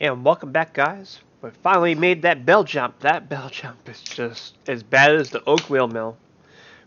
And welcome back, guys. We finally made that bell jump. That bell jump is just as bad as the oak wheel mill,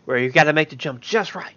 where you got to make the jump just right.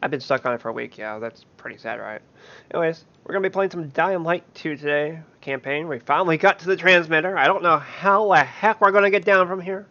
I've been stuck on it for a week. Yeah, that's pretty sad, right? Anyways, we're gonna be playing some Dying Light 2 today campaign. We finally got to the transmitter. I don't know how the heck we're gonna get down from here.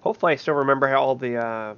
Hopefully, I still remember all the uh,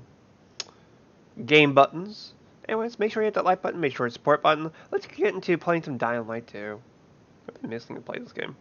game buttons. Anyways, make sure you hit that like button. Make sure you support button. Let's get into playing some Dying Light 2. Missing to play this game.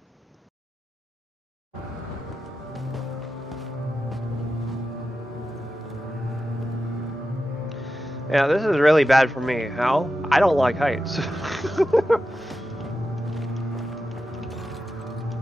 Yeah, this is really bad for me. How? I don't like heights.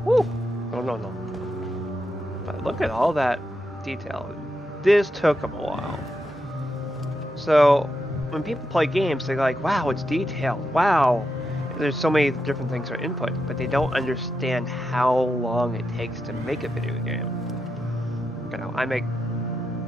Woo! No, no, no. But look at all that detail. This took them a while. So, when people play games, they're like, wow, it's detailed. Wow, there's so many different things for input, but they don't understand how long it takes to make a video game. You know, I make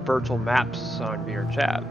virtual maps on VRChat.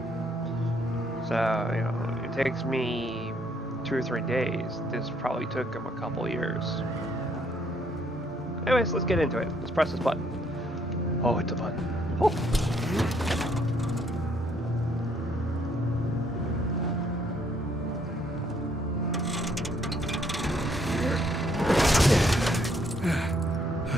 So, you know, it takes me two or three days. This probably took them a couple years. Anyways, let's get into it. Let's press this button. Oh, it's a button. Oh.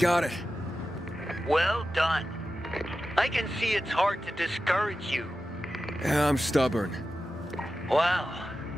Got it. Well done. I can see it's hard to discourage you. Yeah, I'm stubborn. Well,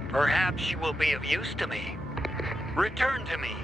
perhaps you will be of use to me. Return to me.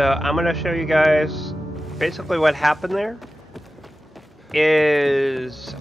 So I'm gonna show you guys basically what happened there is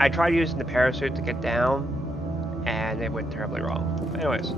I, tried using the parachute to get down and it went terribly wrong. Anyways,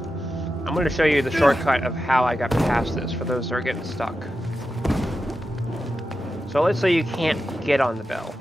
I'm gonna show you the shortcut of how I got past this for those that are getting stuck. So let's say you can't get on the bell.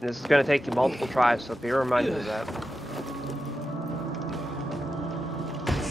This is gonna take you multiple tries, so be reminded of that.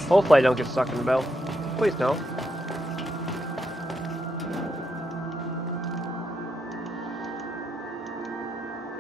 Hopefully I don't get stuck in the bell. Please don't. no.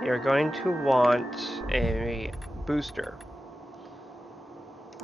You're going to want a booster.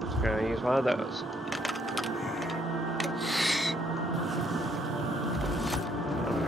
Just going to use one of those.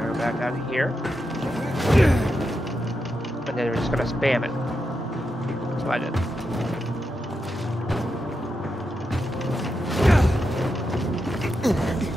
Go back down here. And then we're just going to spam it. That's what I did.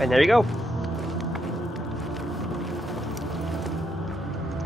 And there you go.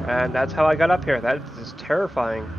And that's how I got up here. That is terrifying.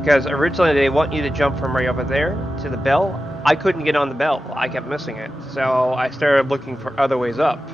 Because originally they want you to jump from right over there to the bell. I couldn't get on the bell. I kept missing it. So I started looking for other ways up.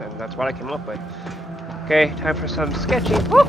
And that's what I came up with. Okay, time for some sketching. Woo!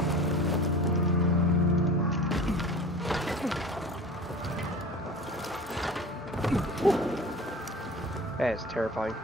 That is terrifying.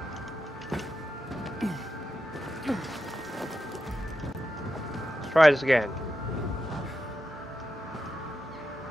Try this again.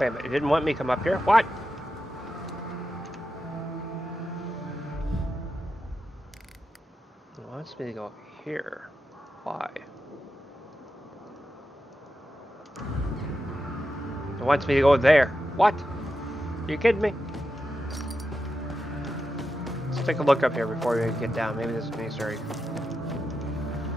Wait a minute, it didn't want me to come up here? What? It wants me to go here. Why? It wants me to go there. What? Are you kidding me? Let's take a look up here before we get down. Maybe this is necessary.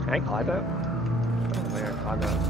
Can I climb climb out.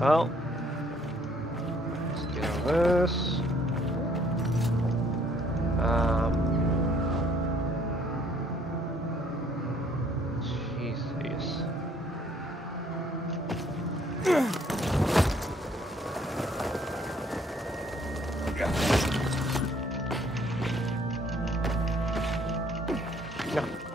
Well, let's do this.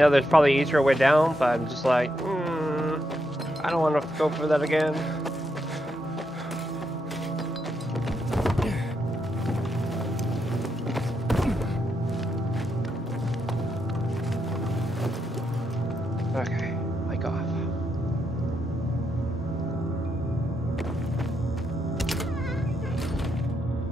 Yeah, there's probably easier way down, but I'm just like, mm, I don't want to go for that again.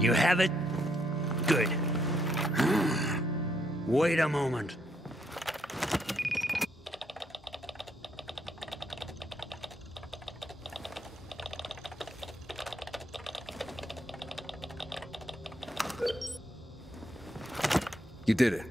You have it? Good. Hmm. Wait a moment. You did it.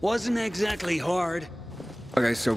Wasn't exactly hard. Okay, so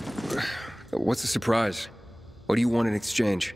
what's the surprise? What do you want in exchange?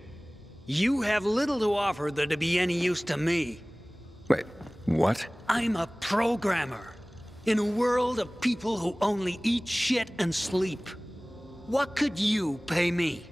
You have little to offer that'd be any use to me. What? I'm a programmer. In a world of people who only eat shit and sleep. What could you pay me?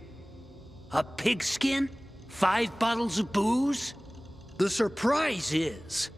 A pigskin? Five bottles of booze? The surprise is,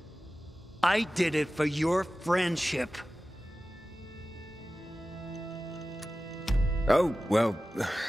I did it for your friendship. Oh, well,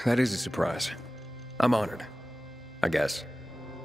that is a surprise. I'm honored. I guess.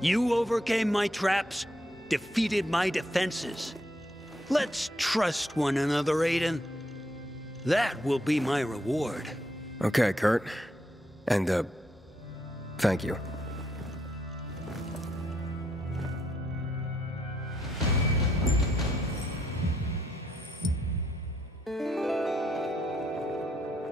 You overcame my traps, defeated my defenses. Let's trust one another, Aiden. That will be my reward. Okay, Kurt. And, uh, thank you.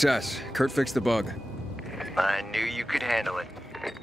Success. Kurt fixed the bug. I knew you could handle it.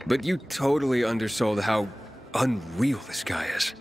But you totally undersold how unreal this guy is.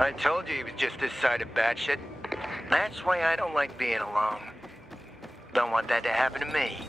I told you he was just this side of batshit. That's why I don't like being alone. Don't want that to happen to me.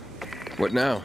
What now?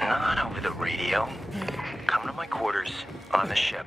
Not over the radio. Come to my quarters on the ship.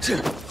Tch!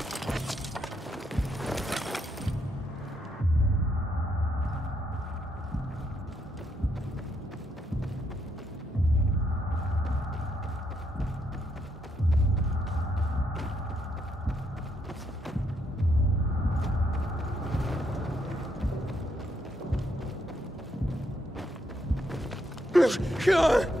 Sure.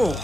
Oh,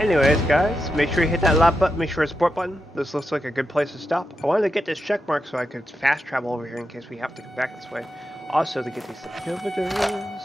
Anyways, guys, make sure you hit that like button, make sure it's support button. This looks like a good place to stop. I wanted to get this check mark so I could fast travel over here in case we have to come back this way. Also to get these inhibitors.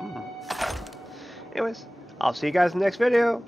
Mm. Anyways, I'll see you guys in the next video.